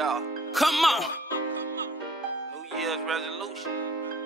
y'all. Come on. New Year's resolution.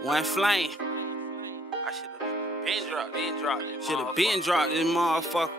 One Flaim. I should have been dropped, been dropped. Should have motherfucker. been dropped this motherfucker.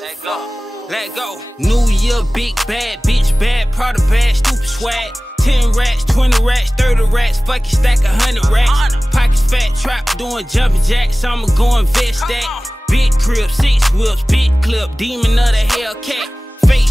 Let go. Let go. New year, big bad, bitch bad, Prada bad, stupid swag. 10 racks, 20 racks, 30 racks, fucking stack a hundred racks. Pockets fat, trap, doing jumping jacks, I'ma go invest that. Big crib, six whips, big clip, demon of the Hellcat.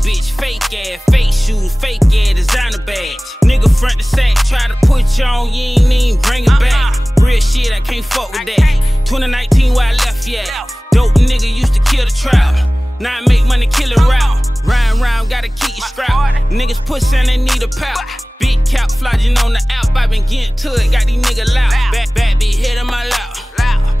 Bitch, fake ass, fake shoes, fake ass, designer badge. Nigga front the sack, try to put you on, you ain't even bring it back. Real shit, I can't fuck with that. 2019 where I left, yeah. Dope nigga used to kill the trap. Now I make money, kill it route. Rhyme round, gotta keep your strap. Niggas pussy and they need a pout. Big cap flogging on the app, I been getting to it, got these niggas loud. Back, back, be hit in my lap.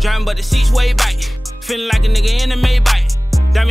Driving but the seats way back. Feeling like a nigga in the Maybach.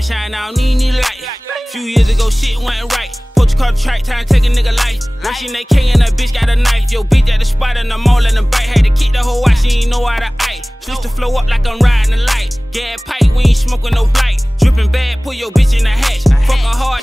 Diamond shine, I don't need any light. Few years ago, shit went right. Car to track, time to take a nigga life. Rushing that K and that bitch got a knife. Yo, bitch at the spot and I'm all in the bite. Had to kick the whole watch, she ain't know how to ice. Switch the flow up like I'm riding a light. Gas pipe, we ain't smoking no light. Dripping bad, put your bitch in the hatch.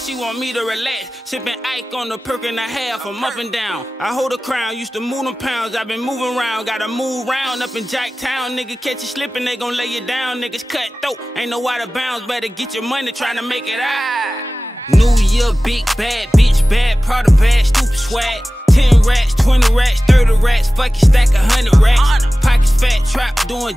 She want me to relax. Sipping Ike on the perk and a half, I'm up and down. I hold a crown, used to move them pounds. i been moving around, gotta move round up in Jacktown. Nigga catch you slipping, they gon' lay you down. Niggas cut throat, ain't no out of bounds. Better get your money, tryna make it out. New year, big bad, bitch bad, Prada bad, stupid swag. 10 racks, 20 racks, 30 racks, fucking stack a hundred racks. Pockets fat, trap, doing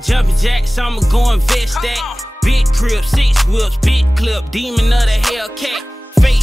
jumping jacks, I'ma go invest that. Big crib, six whips, big clip, demon of the Hellcat.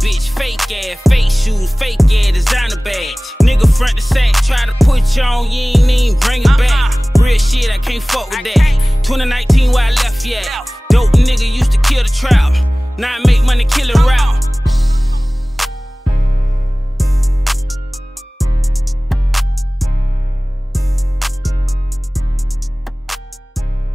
Bitch, fake ass, fake shoes, fake ass, designer badge. Nigga front the sack, try to put you on, you ain't even bring it back. Real shit, I can't fuck with that. 2019 where I left, yeah. Dope nigga used to kill the trap. Now I make money, kill it